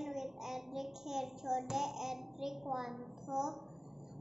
session with Edric Herchode. Edric one to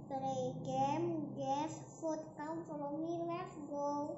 play game. Guess Food come follow me. Let's go.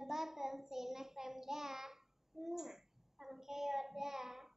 The button. See you next time. Dah. Mwah. Thank you. Dah.